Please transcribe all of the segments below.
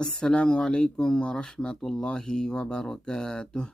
السلام عليكم ورحمة الله وبركاته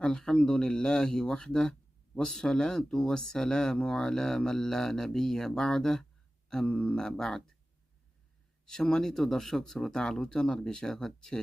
الحمد لله وحده والصلاة والسلام على من لا نبي بعده أما بعد সম্মানিত দর্শক শ্রোতা আলোচনার বিষয় হচ্ছে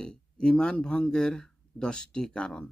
ইমান ভঙ্গের দশটি কারণ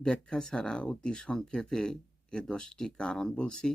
ব্যাখ্যা ছাড়া অতি সংক্ষেপে এ দশটি কারণ বলছি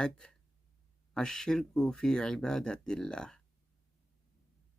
এক আশির কুফি ইবাদাতিল্লাহ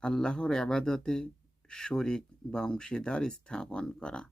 আল্লাহর আবাদতে শরিক বা অংশীদার স্থাপন করা।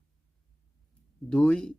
দুই,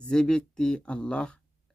যে ব্যক্তি আল্লাহ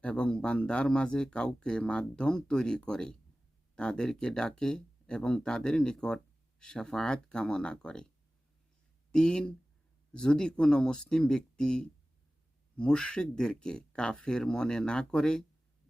এবং বান্দার মাঝে কাউকে মাধ্যম তৈরি করে, তাদেরকে ডাকে এবং তাদের নিকট সাফায়াত কামনা করে। তিন, যদি কোনো মুসলিম ব্যক্তি মুশ্রিকদেরকে কাফের মনে না করে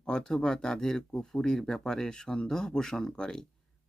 অথবা তাদের কুফুরির ব্যাপারে সন্দেহ পোষণ করে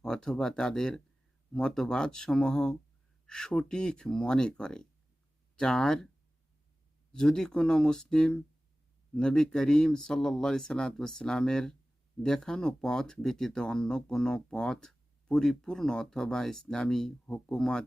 অথবা তাদের মতবাদসমূহ সঠিক মনে করে। চার, যদি কোনো মুসলিম নবী করিম সাল্লা সাল্লাতামের দেখানো পথ ব্যতীত অন্য কোনো পথ পরিপূর্ণ অথবা ইসলামী হুকুমত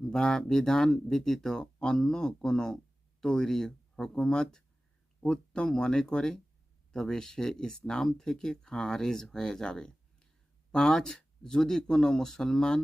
বা বিধান ব্যতীত অন্য কোনো তৈরি হুকুমত উত্তম মনে করে, তবে সে ইসলাম থেকে খারেজ হয়ে যাবে। পাঁচ যদি কোনো মুসলমান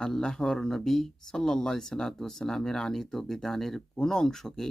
আল্লাহর নবী সাল্লা সাল্লাতামের আনিত বিধানের কোনো অংশকে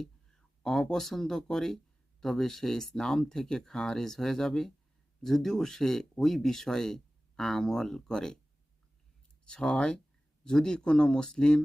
অপছন্দ করে, তবে সে ইসলাম থেকে খারেজ হয়ে যাবে, যদিও সে ওই বিষয়ে আমল করে। ছয়, যদি কোনো মুসলিম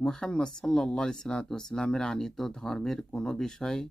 মোহাম্মদ সাল্লা সাল্লাতামের আনিত ধর্মের কোনো বিষয়ে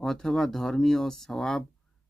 অথবা ধর্মীয় সওয়াব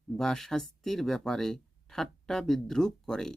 বা শাস্তির ব্যাপারে ঠাট্টা বিদ্রুপ করে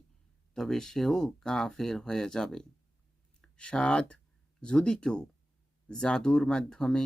তবে সেও কাফের হয়ে যাবে। সাত, যদি কেউ জাদুর মাধ্যমে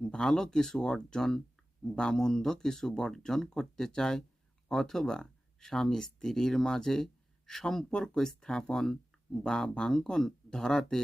ভালো কিছু অর্জন বা মন্দ কিছু বর্জন করতে চায় অথবা স্বামী স্ত্রীর মাঝে সম্পর্ক স্থাপন বা ভাঙ্কন ধরাতে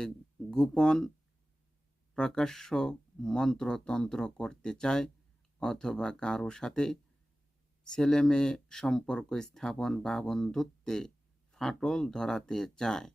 গোপন প্রকাশ্য মন্ত্রতন্ত্র করতে চায় অথবা কারও সাথে ছেলে মেয়ে সম্পর্ক স্থাপন বা বন্ধুত্বে ফাটল ধরাতে চায়।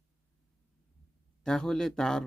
তাহলে তার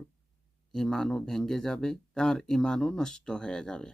ইমানও ভেঙে যাবে, তার ইমানও নষ্ট হয়ে যাবে।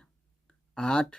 আট,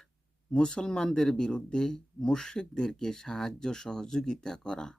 মুসলমানদের বিরুদ্ধে মুশ্রিকদেরকে সাহায্য সহযোগিতা করা।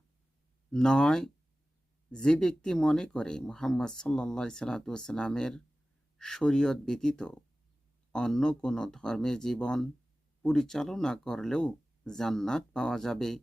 নয়, যে ব্যক্তি মনে করে মোহাম্মদ সাল্লা সাল্লাতামের শরীয়ত ব্যতীত অন্য কোনো ধর্মে জীবন পরিচালনা করলেও জান্নাত পাওয়া যাবে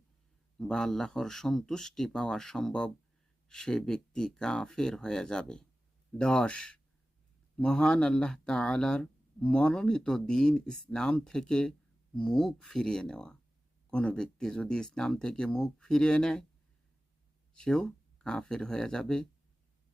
বা আল্লাহর সন্তুষ্টি পাওয়া সম্ভব, সে ব্যক্তি কাফের হয়ে যাবে। দশ, মহান আল্লাহ তালার মনোনীত দিন ইসলাম থেকে মুখ ফিরিয়ে নেওয়া। কোনো ব্যক্তি যদি ইসলাম থেকে মুখ ফিরিয়ে নেয়, সেও কাফের হয়ে যাবে,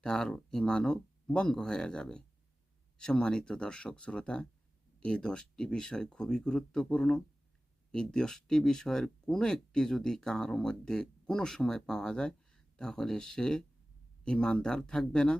তার ইমানও ভঙ্গ হয়ে যাবে। সম্মানিত দর্শক, শ্রোতা, এই দশটি বিষয় খুবই গুরুত্বপূর্ণ। এই দশটি বিষয়ের কোনো একটি যদি কারও মধ্যে কোনো সময় পাওয়া যায়, তাহলে সে ইমানদার থাকবে না,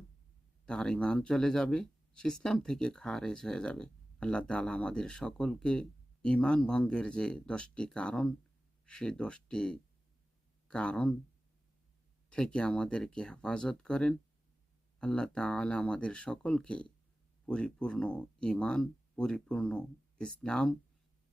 তার ইমান চলে যাবে, সে ইসলাম থেকে খারেজ হয়ে যাবে। আল্লাহ তালা আমাদের সকলকে ইমান ভঙ্গের যে দশটি কারণ সেই দশটি কারণ থেকে আমাদেরকে হেফাজত করেন। আল্লাহ তালা আমাদের সকলকে পরিপূর্ণ ইমান, পরিপূর্ণ ইসলাম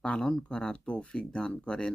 পালন করার তৌফিক দান করেন।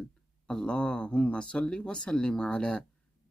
আল্লাহ সাল্লি ওয়াসাল্লিম আলা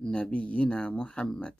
নবীনা মুহাম্মদ।